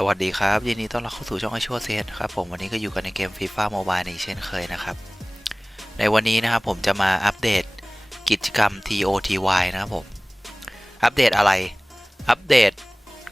สวัสดีครับ ยินดีต้อนรับเข้าสู่ช่องไอชัวเซตครับผมวันนี้ก็อยู่กันในเกม FIFA Mobile อีกเช่นเคยนะครับ ในวันนี้นะครับผมจะมาอัปเดตกิจกรรม TOTY นะครับผม อัปเดตอะไร อัปเดต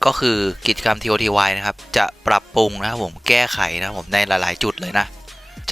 ก็คือกิจกรรม TOTY นะครับ จะปรับปรุงนะครับผมแก้ไขนะครับผมในหลาย ๆ จุดเลยนะ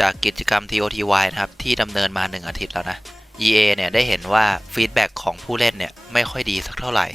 จากกิจกรรม TOTY นะครับ ที่ดำเนินมา 1 อาทิตย์แล้วนะ EA เนี่ยได้เห็นว่าฟีดแบ็กของผู้เล่นเนี่ยไม่ค่อยดีสักเท่าไหร่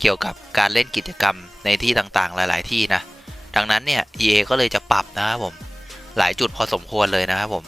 เกี่ยวกับการเล่นกิจกรรมในที่ต่างๆ หลาย ๆ ที่นะ ดังนั้นเนี่ย EA ก็เลยจะปรับนะครับผมหลายจุดพอสมควรเลยนะครับผม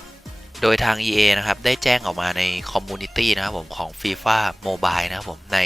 โดยทาง EA นะครับได้แจ้งออกมาในคอมมูนิตี้นะครับผมของ FIFA Mobile นะครับผมใน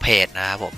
เพจนะครับผม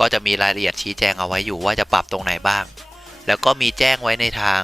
ก็จะมีรายละเอียดชี้แจงเอาไว้อยู่ว่าจะปรับตรงไหนบ้าง แล้วก็มีแจ้งไว้ในทาง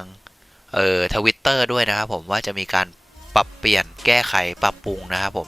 เอ่อทวิตเตอร์ด้วยนะครับผมว่าจะมีการปรับเปลี่ยนแก้ไขปรับปรุงนะครับผม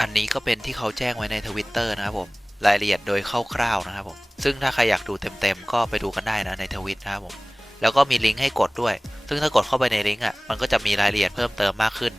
อันนี้ก็เป็นที่เขาแจ้งไว้ในทวิตเตอร์นะครับผม รายละเอียดโดยคร่าวๆนะครับผม ซึ่งถ้าใครอยากดูเต็มๆ ก็ไปดูกันได้นะในทวิตนะครับผม แล้วก็มีลิงก์ให้กดด้วย ซึ่งถ้ากดเข้าไปในลิงก์อะ มันก็จะมีรายละเอียดเพิ่มเติมมากขึ้น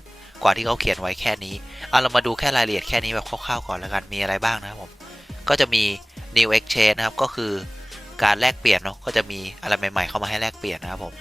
กว่าที่เขาเขียนไว้แค่นี้เอาเรามาดูแค่รายละเอียดแค่นี้แบบคร่าวๆก่อนแล้วกัน มีอะไรบ้างนะครับผม ก็จะมี new exchange นะครับ ก็คือการแลกเปลี่ยนเนาะ ก็จะมีอะไรใหม่ๆเข้ามาให้แลกเปลี่ยนนะครับผม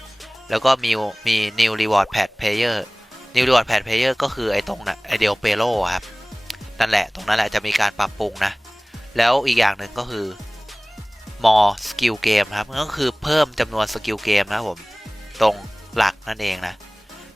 แล้วก็มีมี new reward pad player new reward pad player ก็คือไอ้ตรงน่ะไอเดียเปโลครับ นั่นแหละ ตรงนั้นแหละจะมีการปรับปรุงนะ แล้วอีกอย่างหนึ่งก็คือ more skill game ครับก็คือเพิ่มจำนวนสกิลเกมนะครับผมตรงหลักนั่นเองนะ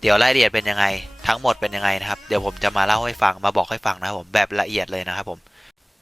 เดี๋ยวรายละเอียดเป็นยังไง ทั้งหมดเป็นยังไงนะครับ เดี๋ยวผมจะมาเล่าให้ฟังมาบอกให้ฟังนะครับผมแบบละเอียดเลยนะครับผม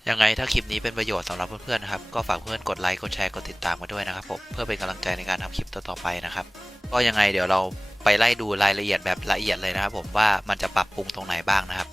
ยังไงถ้าคลิปนี้เป็นประโยชน์สำหรับเพื่อนๆนะครับ ก็ฝากเพื่อนกดไลค์กดแชร์กดติดตามมาด้วยนะครับผมเพื่อเป็นกำลังใจในการทำคลิปต่อๆไปนะครับ ก็ยังไงเดี๋ยวเราไปไล่ดูรายละเอียดแบบละเอียดเลยนะครับผมว่ามันจะปรับปรุงตรงไหนบ้างนะครับ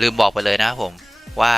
ลืมบอกไปเลยนะครับผมว่า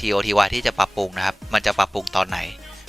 TOTY ที่จะปรับปรุงนะครับ มันจะปรับปรุงตอนไหน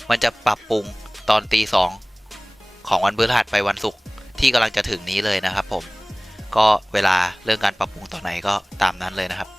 มันจะปรับปรุงตอนตีสองของวันพฤหัสไปวันศุกร์ที่กำลังจะถึงนี้เลยนะครับ ผม ก็เวลาเรื่องการปรับปรุงตอนไหนก็ตามนั้นเลยนะครับ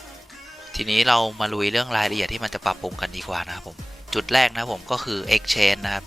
ทีนี้เรามาลุยเรื่องรายละเอียดที่มันจะปรับปรุงกันดีกว่านะครับผมจุดแรกนะผมก็คือ Exchange นะครับ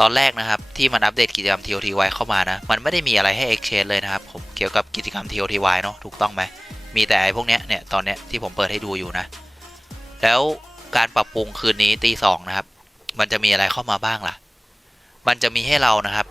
ตอนแรกนะครับที่มันอัปเดตกิจกรรม TOTY เข้ามานะ มันไม่ได้มีอะไรให้ Exchange เลยนะครับผมเกี่ยวกับกิจกรรม TOTY เนาะถูกต้องไหมมีแต่ไอ้พวกเนี้ยเนี่ยตอนเนี้ยที่ผมเปิดให้ดูอยู่นะ แล้วการปรับปรุงคืนนี้ตีสองนะครับ มันจะมีอะไรเข้ามาบ้างล่ะ มันจะมีให้เรานะครับ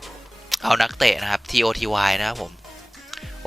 เอานักเตะนะครับ TOTY นะครับผม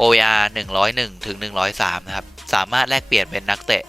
OR 101 ถึง 103 นะครับ สามารถแลกเปลี่ยนเป็นนักเตะ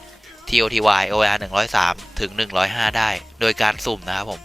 TOTY OR 103 ถึง 105 ได้ โดยการสุ่มนะครับผม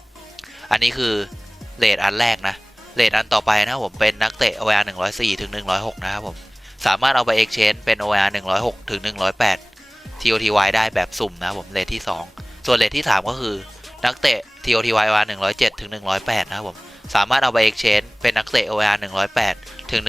อันนี้คือเลทอันแรกนะเลทอันต่อไปนะครับผมเป็นนักเตะ OR 104 ถึง 106 นะครับผม สามารถเอาไป exchange เป็น OR 106 ถึง 108 TOTY ได้แบบสุ่มนะผมเลทที่ 2 ส่วนเลทที่ 3 ก็คือนักเตะ TOTY OR 107 ถึง 108 นะครับผมสามารถเอาไป exchange เป็นนักเตะ OR 108 ถึง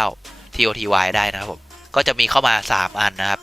109 TOTY ได้นะครับผมก็จะมีเข้ามา 3 อันนะครับ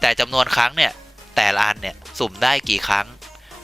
แต่จำนวนครั้งเนี่ย แต่ละอันเนี่ยสุ่มได้กี่ครั้ง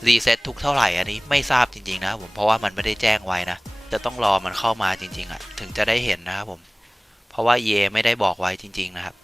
รีเซ็ตทุกเท่าไหร่อันนี้ไม่ทราบจริง ๆ นะครับผมเพราะว่ามันไม่ได้แจ้งไว้นะจะต้องรอมันเข้ามาจริง ๆอะ่ะถึงจะได้เห็นนะครับผมเพราะว่า EA ไม่ได้บอกไว้จริง ๆ นะครับ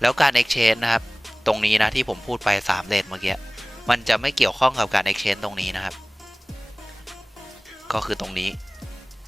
แล้วการ exchange นะครับ ตรงนี้นะที่ผมพูดไป3เลทเมื่อกี้มันจะไม่เกี่ยวข้องกับการ exchange ตรงนี้นะครับ ก็คือตรงนี้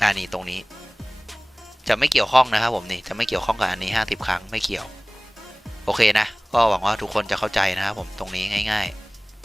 อ่านี่ตรงนี้ จะไม่เกี่ยวข้องนะครับผมนี่จะไม่เกี่ยวข้องกับอันนี้ 50 ครั้งไม่เกี่ยว โอเคนะ ก็หวังว่าทุกคนจะเข้าใจนะครับผมตรงนี้ง่าย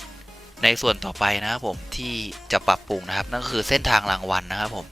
ๆ ในส่วนต่อไปนะครับผมที่จะปรับปรุงนะครับ นั่นก็คือเส้นทางรางวัลนะครับผม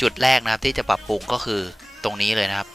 จุดแรกนะครับที่จะปรับปรุงก็คือตรงนี้เลยนะครับ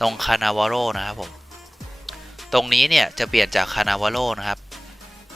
ตรงคานาวาโรนะครับผม ตรงนี้เนี่ยจะเปลี่ยนจากคานาวาโรนะครับ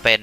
เป็น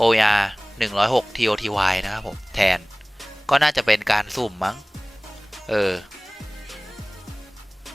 OR 106 TOTY นะครับผม แทน ก็น่าจะเป็นการสุ่มมั้ง เออ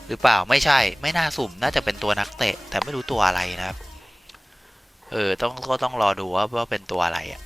หรือเปล่าไม่ใช่ ไม่น่าสุ่ม น่าจะเป็นตัวนักเตะ แต่ไม่รู้ตัวอะไรนะครับ เออ ต้องก็ต้องรอดูว่าว่าเป็นตัวอะไรอะ่ะ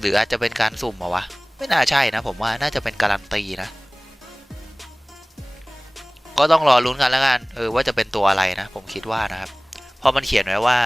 หรืออาจจะเป็นการสุ่มเหรอวะ ไม่น่าใช่นะผมว่า น่าจะเป็นการันตีนะ ก็ต้องรอลุ้นกันแล้วกันเออว่าจะเป็นตัวอะไรนะ ผมคิดว่านะครับเพราะมันเขียนไว้ว่า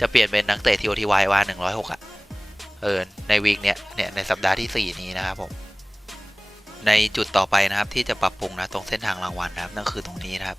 จะเปลี่ยนเป็นนักเตะ TOTY ว่า106อะเออในวีคเนี้ยเนี่ยในสัปดาห์ที่ 4 นี้นะครับผมในจุดต่อไปนะครับที่จะปรับปรุงนะตรงเส้นทางรางวัลนะครับนั่นคือตรงนี้นะครับ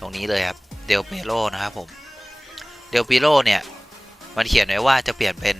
ตรงนี้เลยครับเดลเปโลนะครับผมเดลเปโลเนี่ยมันเขียนไว้ว่าจะเปลี่ยนเป็น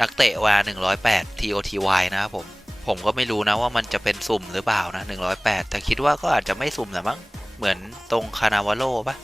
นักเตะวา108 TOTY นะครับผม ผมก็ไม่รู้นะว่ามันจะเป็นสุ่มหรือเปล่านะ 108 แต่คิดว่าก็อาจจะไม่สุ่มแหละมั้ง เหมือนตรงคานาวาโลปะ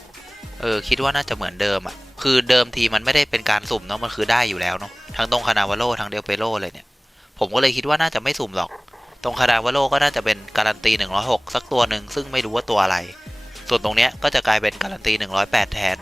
เออ คิดว่าน่าจะเหมือนเดิมอะ่ะ คือเดิมทีมันไม่ได้เป็นการสุ่มเนาะ มันคือได้อยู่แล้วเนาะ ทั้งตรงคานาวาโลทั้งเดลเปโลเลยเนี่ย ผมก็เลยคิดว่าน่าจะไม่สุ่มหรอก ตรงคานาวาโลก็น่าจะเป็นการันตี 106 สักตัวหนึ่งซึ่งไม่รู้ว่าตัวอะไร ส่วนตรงเนี้ยก็จะกลายเป็นการันตี 108 แทน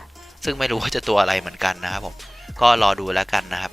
ซึ่งไม่รู้ว่าจะตัวอะไรเหมือนกันนะครับผม ก็รอดูแล้วกันนะครับ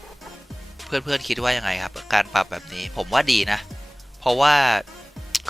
เพื่อนๆคิดว่ายังไงครับ การปรับแบบนี้ผมว่าดีนะ เพราะว่า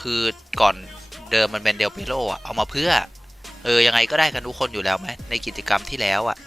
คือก่อนเดิมมันเป็นเดลเปโลอะเอามาเพื่อ เออยังไงก็ได้กันทุกคนอยู่แล้วไหมในกิจกรรมที่แล้วอะ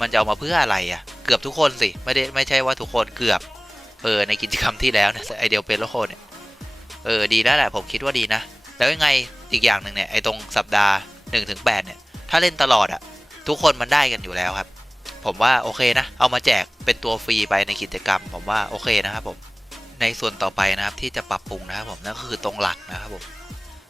มันจะเอามาเพื่ออะไรอะ เกือบทุกคนสิไม่ได้ไม่ใช่ว่าทุกคนเกือบเออในกิจกรรมที่แล้วเนี่ยไอเดลเปโลเนี่ยเออดีแล้วแหละผมคิดว่าดีนะ แล้วยังไงอีกอย่างหนึ่งเนี่ยไอตรงสัปดาห์1นถึงแเนี่ยถ้าเล่นตลอดอะทุกคนมันได้กันอยู่แล้วครับ ผมว่าโอเคนะ เอามาแจกเป็นตัวฟรีไปในกิจกรรม ผมว่าโอเคนะครับผม ในส่วนต่อไปนะครับที่จะปรับปรุงนะครับผมนั่นก็คือตรงหลักนะครับผม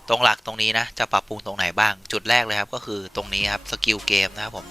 ตรงหลักตรงนี้นะจะปรับปรุงตรงไหนบ้าง จุดแรกเลยครับก็คือตรงนี้ครับสกิลเกมนะครับผม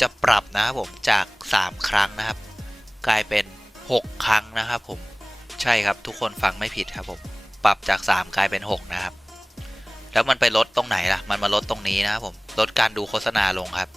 จะปรับนะครับผมจาก 3 ครั้งนะครับ กลายเป็น 6 ครั้งนะครับผมใช่ครับทุกคนฟังไม่ผิดครับผมปรับจาก 3 กลายเป็น 6 นะครับ แล้วมันไปลดตรงไหนล่ะ มันมาลดตรงนี้นะครับผมลดการดูโฆษณาลงครับ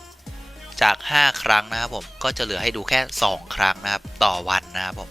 จาก 5 ครั้งนะครับผมก็จะเหลือให้ดูแค่ 2 ครั้งนะครับต่อวันนะครับผม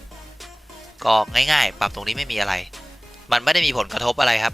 ก็ง่ายๆ ปรับตรงนี้ไม่มีอะไร มันไม่ได้มีผลกระทบอะไรครับ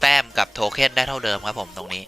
แต้มกับโทเค็นได้เท่าเดิมครับผมตรงนี้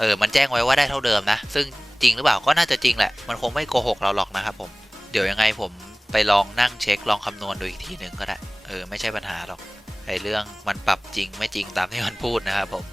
เออ มันแจ้งไว้ว่าได้เท่าเดิมนะ ซึ่งจริงหรือเปล่าก็น่าจะจริงแหละ มันคงไม่โกหกเราหรอกนะครับผม เดี๋ยวยังไงผมไปลองนั่งเช็คลองคำนวณดูอีกทีหนึ่งก็ได้ เออ ไม่ใช่ปัญหาหรอก ไอ้เรื่องมันปรับจริงไม่จริงตามที่มันพูดนะครับผม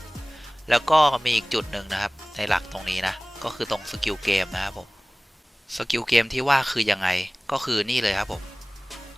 แล้วก็มีอีกจุดหนึ่งนะครับ ในหลักตรงนี้นะ ก็คือตรงสกิลเกมนะครับผม สกิลเกมที่ว่าคือยังไงก็คือนี่เลยครับผม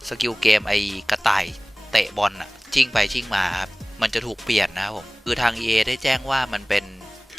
สกิลเกมไอกระต่ายเตะบอลอะชิ่งไปชิ่งมาครับมันจะถูกเปลี่ยนนะครับผมคือทาง EA ได้แจ้งว่ามันเป็น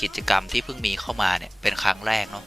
กิจกรรมที่เพิ่งมีเข้ามาเนี่ยเป็นครั้งแรกเนาะ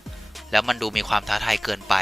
แล้วมันดูมีความท้าทายเกินไป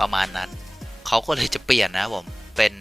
ประมาณนั้นเขาก็เลยจะเปลี่ยนนะครับผมเป็น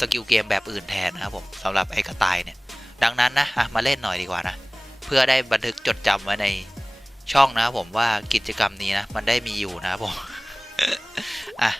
สกิลเกมแบบอื่นแทนนะครับผมสำหรับไอกระต่ายเนี่ยดังนั้นนะะมาเล่นหน่อยดีกว่านะเพื่อได้บันทึกจดจำไว้ในช่องนะครับผมว่ากิจกรรมนี้นะมันได้มีอยู่นะครับผม อะ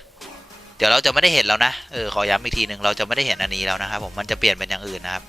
เดี๋ยวเราจะไม่ได้เห็นแล้วนะเออขอย้ำอีกทีหนึ่งเราจะไม่ได้เห็นอันนี้แล้วนะครับผมมันจะเปลี่ยนเป็นอย่างอื่นนะครับ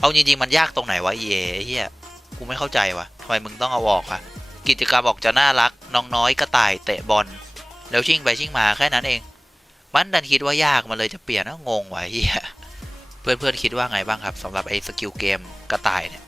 เอาจริงๆมันยากตรงไหนวะ EA ไอ้เฮียกูไม่เข้าใจวะทำไมมึงต้องเอาออกอะกิจกรรมออกจะน่ารัก น้องน้อยกระต่ายเตะบอลแล้วชิ่งไปชิ่งมาแค่นั้นเอง มันดันคิดว่ายากมันเลยจะเปลี่ยนนะงงวะเฮียเพื่อนๆคิดว่าไงบ้างครับสำหรับไอ้สกิลเกมกระต่ายเนี่ย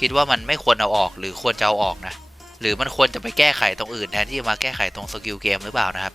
คิดว่ามันไม่ควรเอาออกหรือควรจะเอาออกนะ หรือมันควรจะไปแก้ไขตรงอื่นแทนที่จะมาแก้ไขตรงสกิลเกมหรือเปล่านะครับ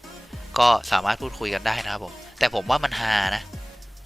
ก็สามารถพูดคุยกันได้นะครับผมแต่ผมว่ามันฮานะ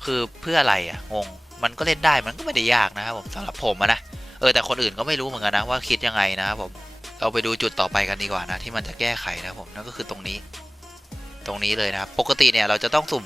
คือเพื่ออะไรอะงงมันก็เล่นได้มันก็ไม่ได้ยากนะครับผมสำหรับผมนะเออแต่คนอื่นก็ไม่รู้เหมือนกันนะว่าคิดยังไงนะครับผมเราไปดูจุดต่อไปกันดีกว่านะที่มันจะแก้ไขนะครับผมนั่นก็คือตรงนี้ ตรงนี้เลยนะครับ ปกติเนี่ยเราจะต้องสุ่ม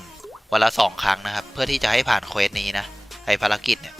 วันละสองครั้งนะครับ เพื่อที่จะให้ผ่านเควสนี้นะไอภารกิจเนี่ย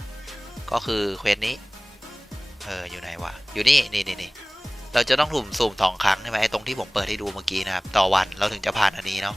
ก็คือเควสนี้เอออยู่ไหนวะอยู่นี่นี่นี่นี่ เราจะต้องสุ่มสุ่มสองครั้งใช่ไหมไอ้ตรงที่ผมเปิดให้ดูเมื่อกี้นะครับต่อวันเราถึงจะผ่านอันนี้เนาะ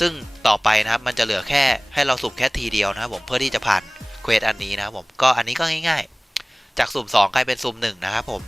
ซึ่งต่อไปนะครับมันจะเหลือแค่ให้เราสุ่มแค่ทีเดียวนะครับผมเพื่อที่จะผ่านเควสอันนี้นะครับผมก็อันนี้ก็ง่ายๆ จากสุ่ม2กลายเป็นสุ่ม1นะครับผม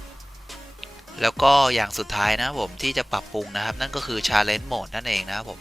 แล้วก็อย่างสุดท้ายนะครับผมที่จะปรับปรุงนะครับ นั่นก็คือ Challenge Mode นั่นเองนะครับผม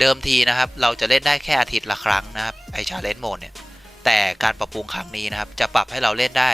เดิมทีนะครับเราจะเล่นได้แค่อาทิตย์ละครั้งนะครับไอ Challenge Mode เนี่ยแต่การปรับปรุงครั้งนี้นะครับ จะปรับให้เราเล่นได้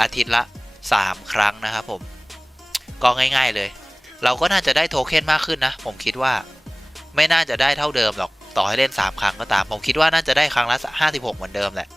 อาทิตย์ละ 3 ครั้งนะครับผม ก็ง่าย ๆเลย เราก็น่าจะได้โทเค็นมากขึ้นนะ ผมคิดว่า ไม่น่าจะได้เท่าเดิมหรอก ต่อให้เล่น 3 ครั้งก็ตาม ผมคิดว่าน่าจะได้ครั้งละ 56 เหมือนเดิมแหละ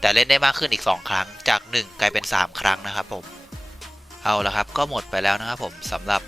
แต่เล่นได้มากขึ้นอีก 2 ครั้ง จาก 1 กลายเป็น 3 ครั้งนะครับผม เอาละครับ ก็หมดไปแล้วนะครับผมสำหรับ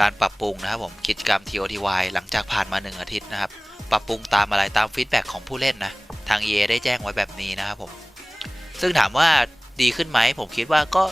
การปรับปรุงนะครับผม กิจกรรม TOTY หลังจากผ่านมา 1 อาทิตย์นะครับ ปรับปรุงตามอะไรตามฟีดแบ็กของผู้เล่นนะ ทาง EA ได้แจ้งไว้แบบนี้นะครับผม ซึ่งถามว่าดีขึ้นไหม ผมคิดว่าก็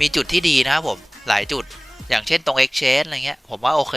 มีจุดที่ดีนะครับผม หลายจุด อย่างเช่นตรง Exchange อะไรเงี้ย ผมว่าโอเค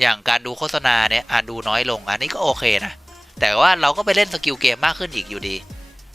อย่างการดูโฆษณาเนี่ยอ่านดูน้อยลง อันนี้ก็โอเคนะ แต่ว่าเราก็ไปเล่นสกิลเกมมากขึ้นอีกอยู่ดี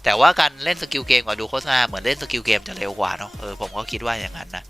แต่ว่าการเล่นสกิลเกมกับดูโฆษณาเหมือนเล่นสกิลเกมจะเร็วกว่าเนาะ เออผมก็คิดว่าอย่างนั้นนะ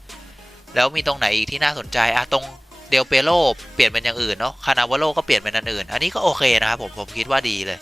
แล้วมีตรงไหนอีกที่น่าสนใจอะตรงเดลเปโลเปลี่ยนเป็นอย่างอื่นเนาะ คานาวาโลก็เปลี่ยนเป็นอันอื่น อันนี้ก็โอเคนะครับผม ผมคิดว่าดีเลย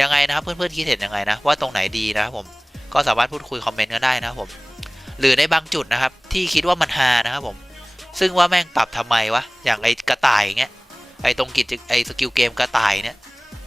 ยังไงนะครับเพื่อนๆคิดเห็นยังไงนะว่าตรงไหนดีนะครับผม ก็สามารถพูดคุยคอมเมนต์กันได้นะครับผม หรือในบางจุดนะครับที่คิดว่ามันฮานะครับผม ซึ่งว่าแม่งปรับทำไมวะ อย่างไอ้กระต่ายเงี้ย ไอ้ตรงกิจไอ้สกิลเกมกระต่ายเนี่ย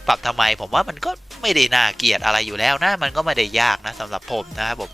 ปรับทำไมผมว่ามันก็ไม่ได้น่าเกลียดอะไรอยู่แล้วนะ มันก็ไม่ได้ยากนะสำหรับผมนะครับผม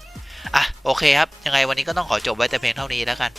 อะโอเคครับ ยังไงวันนี้ก็ต้องขอจบไว้แต่เพียงเท่านี้แล้วกัน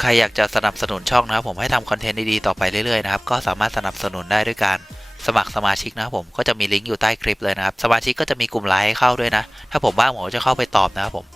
ใครอยากจะสนับสนุนช่องนะครับผมให้ทำคอนเทนต์ดีๆต่อไปเรื่อยๆนะครับ ก็สามารถสนับสนุนได้ด้วยการสมัครสมาชิกนะครับผมก็จะมีลิงก์อยู่ใต้คลิปเลยนะครับ สมาชิกก็จะมีกลุ่มไลน์ให้เข้าด้วยนะ ถ้าผมว่างผมก็จะเข้าไปตอบนะครับผม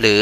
หรือ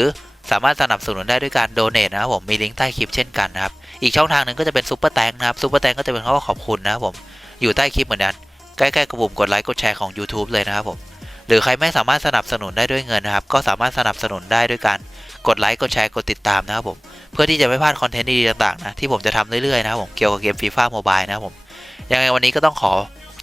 สามารถสนับสนุนได้ด้วยการโดเน a นะครับผมมีลิงก์ใต้คลิปเช่นกันนะครับอีกช่องทางหนึ่งก็จะเป็นซุปเปอร์แตงนะครับซุปเปอร์แตงก็จะเป็นข้อขอบคุณนะครับผมอยู่ใต้คลิปเหมือนกันใกล้ๆกับปุ่มกดไลค์กดแชร์ของ YouTube เลยนะครับผมหรือใครไม่สามารถสนับสนุนได้ด้วยเงินนะครับ ก็สามารถสนับสนุนได้ด้วยการกดไลค์กดแชร์กดติดตามนะครับผมเพื่อที่จะไม่พลาดคอนเทนต์ดีๆต่างๆนะที่ผมจะทำเรื่อยๆนะครับผมเกี่ยวกับเกมฟีฟ่าโมบายนะครับผมยังไงวันนี้ก็ต้องขอ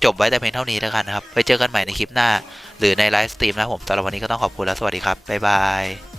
จบไว้แต่เพียงเท่านี้แล้วกันนะครับไว้เจอกันใหม่ในคลิปหน้า หรือในไลฟ์สตรีมนะครับผมสำหรับวันนี้ก็ต้องขอบคุณและสวัสดีครับบ๊ายบาย